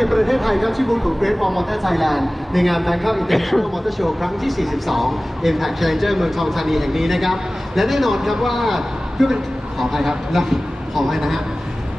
ในประเทศไทยครับที่บูธของ Great Wall Motor Thailand ในงาน Bangkok International Motor Show ครั้งที่ 42 Impact Challenger เมืองทองธานีแห่งนี้นะครับ และแน่นอนครับว่าเพื่อเป็นขออภัยครับขออภัยนะฮะ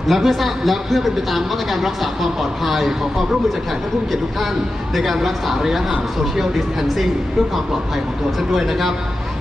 และเพื่อสร้างและเพื่อเป็นไปตามมาตรการรักษาความปลอดภัย ของความร่วมมือจากแขกท่านผู้มีเกียรติทุกท่าน ในการรักษาระยะห่าง social distancing เพื่อความปลอดภัยของตัวท่านด้วยนะครับ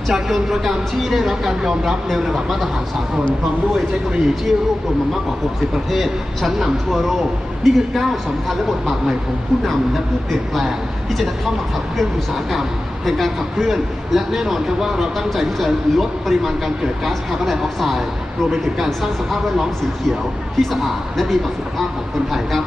จากยนตรกรรมที่ได้รับการยอมรับในระดับมาตรฐานสากลพร้อมด้วยเทคโนโลยีที่รวบรวมมามากกว่า 60 ประเทศ ชั้นนำทั่วโลกนี่คือก้าวสำคัญและบทบาทใหม่ของผู้นำและผู้เปลี่ยนแปลงที่จะเข้ามาขับเคลื่อนอุตสาหกรรม แห่งการขับเคลื่อน และแน่นอนครับว่าเราตั้งใจที่จะลดปริมาณการเกิดก๊าซคาร์บอนไดออกไซด์รวมไปถึงการสร้างสภาพแวดล้อมสีเขียวที่สะอาดและดีต่อสุขภาพของคนไทยครับ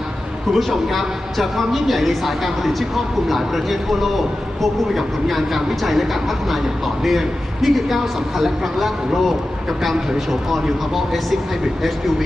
คุณผู้ชมครับ จากความยิ่งใหญ่ในสายการผลิตที่ครอบคลุมหลายประเทศทั่วโลกควบคู่ไปกับผลงานการวิจัยและการพัฒนาอย่างต่อเนื่อง นี่คือก้าวสำคัญและครั้งแรกของโลก กับการเผยโฉม All New Hubble S6 Hybrid SUV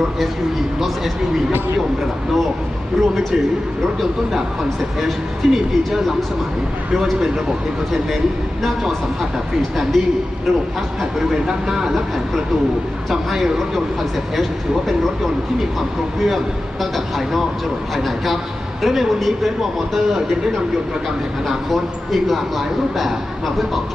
รถ SUV รถ SUV ยอดนิยมระดับโลก รวมไปถึงรถยนต์ต้นแบบ Concept H ที่มีฟีเจอร์ล้ำสมัย ไม่ว่าจะเป็นระบบ Infotainment หน้าจอสัมผัสแบบ Freestanding ระบบ Touchpad บริเวณด้านหน้า และแผงประตูทำให้รถยนต์ Concept H ถือว่าเป็นรถยนต์ที่มีความครบเครื่องตั้งแต่ภายนอกจรดภายในครับ และในวันนี้ Great Wall Motor ยังได้นำยนต์ประกรรมแห่งอนาคต อีกหลากหลายรูปแบบมาเพื่อตอบโจ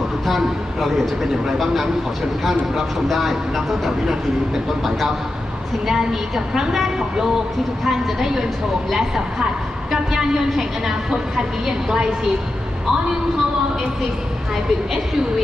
ทย์ทุกท่านรายละเอียดจะเป็นอย่างไรบ้างนั้น ขอเชิญทุกท่านรับชมได้นับตั้งแต่วินาทีนี้เป็นต้นไปครับถึงด้านนี้กับครั้งแรกของโลกที่ทุกท่านจะได้ยนต์ชมและสัมผัสกับยานยนต์แห่งอนาคตคันนี้อย่างใกล้ชิด All New Howell S6 Hybrid SUV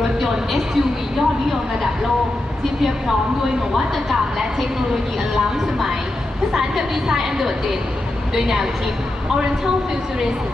รถยนต์ SUV ยอดนิยมระดับโลก ที่เพียบพร้อมด้วยนวัตกรรมและเทคโนโลยีอันล้ำสมัยผสานกับดีไซน์อันโดดเด่นโดยแนวคิด Oriental Futurism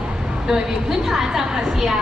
โดยมีพื้นฐานจากปรัชญา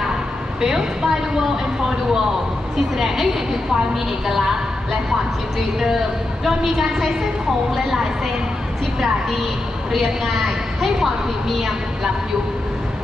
Built by the world and for the world ที่แสดงให้เห็นถึงความมีเอกลักษณ์ และความคิดริเริ่ม โดยมีการใช้เส้นโค้งและลายเส้น ที่ปราณีเรียบง่าย ให้ความพรีเมียมล้ำยุค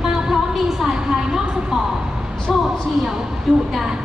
มาพร้อมดีไซน์ภายนอกสปอร์ตโฉบเฉียวดุดัน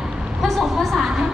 ผสมผสานทั้ง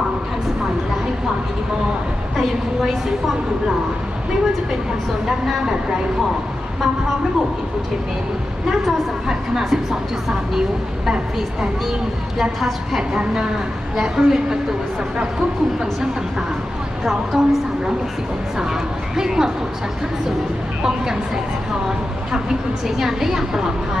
ความทันสมัยและให้ความมินิมอล แต่ยังคงไว้ซึ่งความหรูหราไม่ว่าจะเป็นคอนโซลด้านหน้าแบบไร้ขอบมาพร้อมระบบอินฟูเทนเมนต์หน้าจอสัมผัสขนาด 12.3 นิ้ว แบบฟรีสแตนดิ้งและทัชแพดด้านหน้า และบริเวณประตูสำหรับควบคุมฟังก์ชันต่างๆ พร้อมกล้อง 360 องศา ให้ความคมชัดขั้นสูง ป้องกันแสงสะท้อนทำให้คุณใช้งานได้อย่างปลอดภั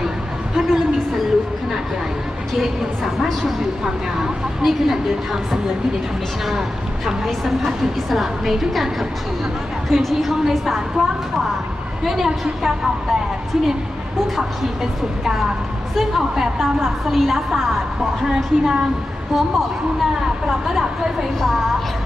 ยพาโนรามิกสลูปขนาดใหญ่ ที่ให้คุณสามารถชมวิวความงามในขณะเดินทางเสมือนอยู่ในธรรมชาติทำให้สัมผัสถึงอิสระในทุกการขับขี่ พื้นที่ห้องในสารกว้างขวางด้วยแนวคิดการออกแบบที่เน้นผู้ขับขี่เป็นศูนย์กลาง ซึ่งออกแบบตามหลักสรีระศาสตร์เบาะห้าที่นั่งพร้อมเบาะคู่หน้าปรับระดับด้วยไฟฟ้า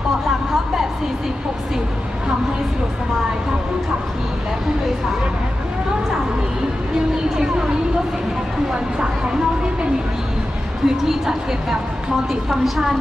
เบาะหลังพับแบบ 40 60 ผู้ขับขี่และผู้โดยสารนอกจากนี้ยังมีเทคโนโลยีรถเสียงทบทวนจากภายนอกได้เป็นอย่างดีพื้นที่จัดเก็บแบบมัลติฟัง c t ชัน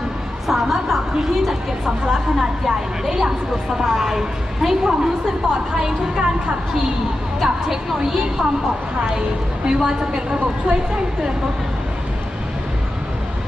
สามารถปรับพื้นที่จัดเก็บสัมภาระขนาดใหญ่ได้อย่างสะดวกสบาย ให้ความรู้สึกปลอดภัยทุกการขับขี่ กับเทคโนโลยีความปลอดภัย ไม่ว่าจะเป็นระบบช่วยแจ้งเตือนรถ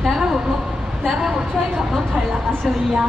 และระบบรถและระบบช่วยขับรถถอยหลังอัจฉริยะ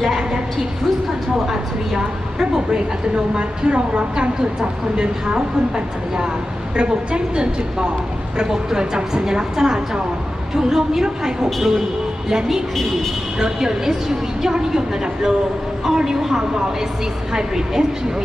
และ Adaptive Cruise Control อัจฉริยะ ระบบเบรกอัตโนมัติที่รองรับการตรวจจับคนเดินเท้าคนปั่นจักรยานระบบแจ้งเตือนจุดบอดระบบตรวจจับสัญลักษณ์จราจร ถุงลมนิรภัย 6 รุ่น และนี่คือ รถยนต์ SUV ยอดนิยมระดับโลก All New Haval S6 Hybrid SUV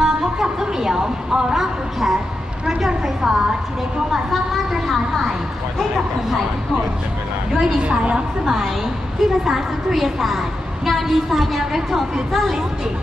มาพบกับเจ้าเหมียวออร่าบูแคทรถยนต์ไฟฟ้าที่ได้เข้ามาสร้างมาตรฐานใหม่ ให้กับคนไทยทุกคน ด้วยดีไซน์ล้ำสมัย ที่ผสานสุนทรียศาสตร์ งานดีไซน์แนวเรโทรฟิวเจอร์ลิสติก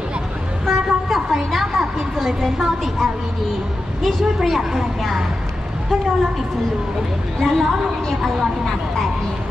มาพร้อมกับไฟหน้าแบบ Intelligent Multi LED ที่ช่วยประหยัดพลังงานพาโนรามิกสลูและล้อลูมิเนียมอลลอยขนาด 8 นิ้ว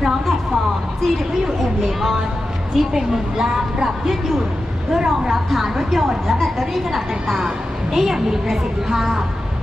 พร้อมแพลตฟอร์ม GWM Lemon ที่เป็นมุมลางปรับยืดหยุ่น เพื่อรองรับฐานรถยนต์และแบตเตอรี่ขนาดต่างๆ ได้อย่างมีประสิทธิภาพ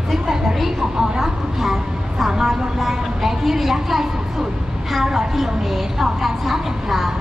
ซึ่งแบตเตอรี่ของ Aura Cool Cat สามารถลดแรงได้ที่ระยะไกลสูงสุด 500 กิโลเมตรต่อการชาร์จหนึ่งครั้ง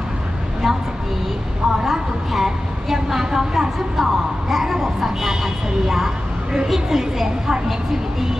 นอกจากนี้ Aura Cool Cat ยังมาพร้อมการเชื่อมต่อ และระบบสั่งงานอัจฉริยะ หรือ Intelligent Connectivity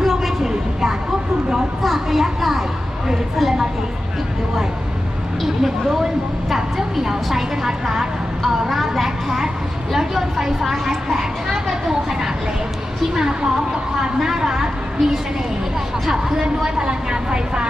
รวมไปถึงการควบคุมรถจากระยะไกล หรือ Telematic อีกด้วย อีกหนึ่งรุ่นกับเจ้าเหมียวใช้กระทัดรัดออร่าแบล็กแคทแล้วยนต์ไฟฟ้าแฮชแบ็ก5ประตูขนาดเล็ก ที่มาพร้อมกับความน่ารัก มีเสน่ห์ขับเคลื่อนด้วยพลังงานไฟฟ้า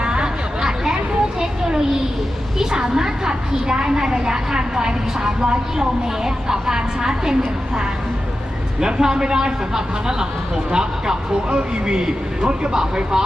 อัดแน่นด้วยเทคโนโลยี ที่สามารถขับขี่ได้ในระยะทางไกลถึง 300 กิโลเมตร ต่อการชาร์จเพียงหนึ่งครั้ง และพลาดไม่ได้สำหรับทางด้านหลังของผมครับ กับ p o e r EV รถกระบะไฟฟ้า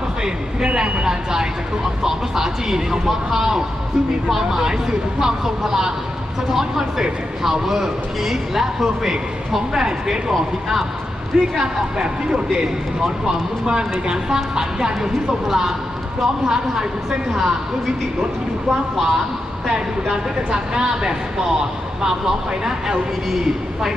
100%ที่ได้แรงบันดาลใจจากตัวอักษรภาษาจีนคำว่าข้าว ซึ่งมีความหมายสื่อถึงความทรงพลังสะท้อนคอนเซ็ปต์ Power Peak และ Perfect ของแบรนด์ Great Wall Pickup ที่การออกแบบที่โดดเด่นสะท้อนความมุ่งมั่นในการสร้างสรรค์ยานยนต์ที่ทรงพลังพร้อมท้าทายทุกเส้นทางด้วยมิติรถที่ดูกว้างขวาง แต่ดูดันด้วยกระจังหน้าแบบสปอร์ตมาพร้อมไฟหน้า LED ไฟ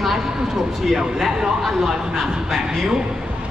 ท้ายที่ดูโฉบเฉี่ยว และล้ออัลลอยขนาด 18 นิ้ว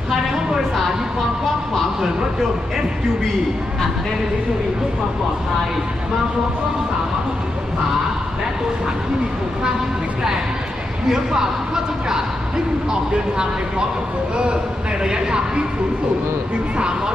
ภายในห้องโดยสารมีความกว้างขวางเหมือนรถยนต์ SUV อัดแน่นในเทคโนโลยีเพื่อความปลอดภัย มาพร้อมกล้อง360องศาและตัวถังที่มีโครงสร้างที่แข็งแกร่งเหนือกว่าทุกข้อจำกัด ให้คุณออกเดินทางไปพร้อมกับโคเออร์ในระยะทางที่สูงสุดถึง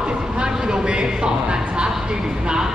375 กิโลเมตรต่อการชาร์จเพียงหนึ่งครั้ง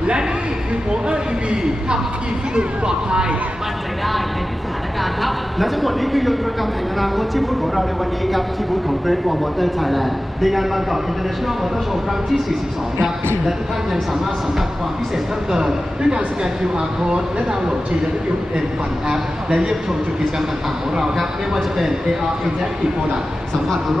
และนี่คือโคเออร์ EV ขับขี่สนุกปลอดภัยมั่นใจได้ในทุ การครับ และทั้งหมดนี้คือยนตรกรรมแห่งอนาคตที่บูธของเราในวันนี้ครับ ที่บูธของ Great Wall Motor Thailand ในงานบางกอก International Motor Show ครั้งที่ 42 ครับ และทุกท่านยังสามารถสัมผัสความพิเศษเพิ่มเติมด้วยการสแกน QR code และดาวน์โหลด GWM Fun App และเยี่ยมชมจุดกิจกรรมต่างๆของเราครับ ไม่ว่าจะเป็น AR Interactive Product สัมผัสร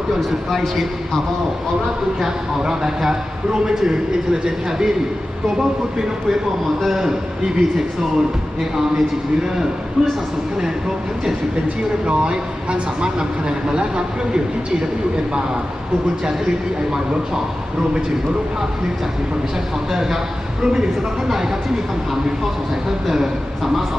ถยนต์สุดใกล้ชิด Hubble Aura Blue Cat Aura Black Cat รวมไปถึง Intelligent Cabin Global Footprint of Great Wall Motor EV Tech Zone AR Magic Mirror เพื่อสะสมคะแนนครบทั้ง 70 เป็นที่เรียบร้อย ท่านสามารถนำคะแนนมาแลกรับเครื่องดื่มที่ GWN Bar พวงกุญแจที่ลึก DIY Workshop รวมไปถึงรูปภาพที่ลึกจาก Information Counter ครับ รวมไปถึงสำหรับท่านใดครับที่มีคำถามหรือข้อสงสัยเพิ่มเติม สามารถสอ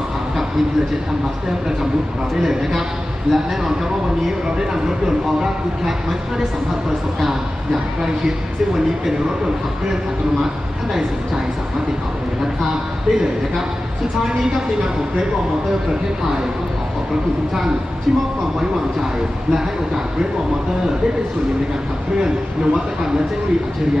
บถามกับ Intelligent Ambassador ประจำบูธของเราได้เลยนะครับ และแน่นอนครับว่าวันนี้เราได้นำรถยนต์ Aura Good Cat มาให้ท่านได้สัมผัสประสบการณ์อย่างใกล้ชิด ซึ่งวันนี้เป็นรถยนต์ขับเคลื่อนอัตโนมัติท่านใดสนใจสามารถติดต่อไปด้านข้างได้เลยนะครับ สุดท้ายนี้ครับในนามของ Great Wall Motor ประเทศไทยต้องขอขอบพระคุณทุกท่านที่มอบความไว้วางใจ และให้โอกาส Great Wall Motor ได้เป็นส่วนหนึ่งในการขับเคลื่อนนวัตกรรมและเทคโนโลยีอัจฉริย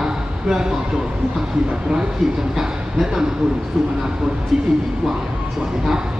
ะ เพื่อตอบโจทย์ผู้ขับขี่แบบไร้ขีดจำกัด และนำคุณสู่อนาคตที่ดียิ่งกว่า สวัสดีครับ